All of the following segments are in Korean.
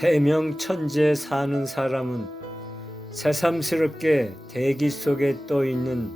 대명 천지에 사는 사람은 새삼스럽게 대기 속에 떠 있는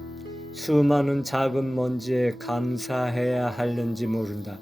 수많은 작은 먼지에 감사해야 할는지 모른다.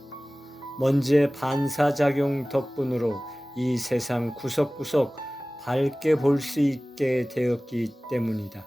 먼지의 반사작용 덕분으로 이 세상 구석구석 밝게 볼 수 있게 되었기 때문이다.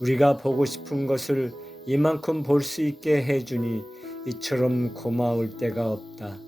우리가 보고 싶은 것을 이만큼 볼 수 있게 해주니 이처럼 고마울 때가 없다.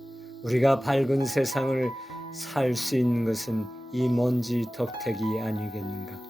우리가 밝은 세상을 살 수 있는 것은 이 먼지 덕택이 아니겠는가.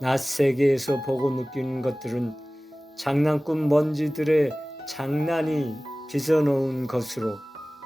낮 세계에서 보고 느끼는 것들은 장난꾼 먼지들의 장난이 빚어놓은 것으로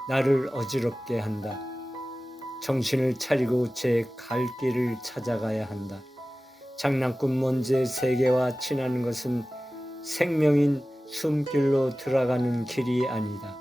나를 어지럽게 한다. 정신을 차리고 제 갈 길을 찾아가야 한다. 장난꾼 먼지의 세계와 친하는 것은 생명인 숨길로 들어가는 길이 아니다.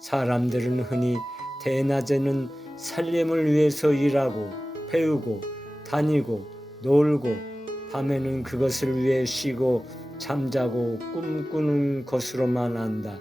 사람들은 흔히 대낮에는 살림을 위해서 일하고 배우고 다니고 놀고 밤에는 그것을 위해 쉬고 잠자고 꿈꾸는 것으로만 안다.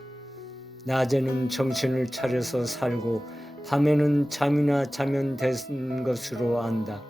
낮에는 정신을 차려서 살고 밤에는 잠이나 자면 되는 것으로 안다.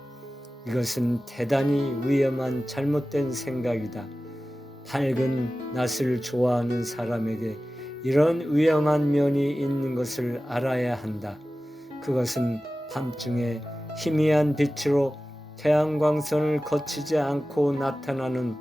이것은 대단히 위험한 잘못된 생각이다. 밝은 낮을 좋아하는 사람에게 이런 위험한 면이 있는 것을 알아야 한다. 그것은 밤중에 희미한 빛으로 태양광선을 거치지 않고 나타나는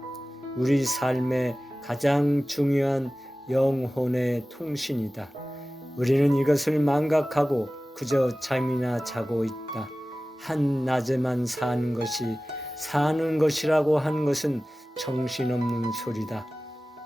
우리 삶의 가장 중요한 영혼의 통신이다. 우리는 이것을 망각하고 그저 잠이나 자고 있다. 한 낮에만 사는 것이 사는 것이라고 하는 것은 정신없는 소리다.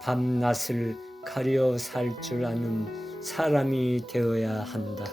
밤낮을 가려 살 줄 아는 사람이 되어야 한다.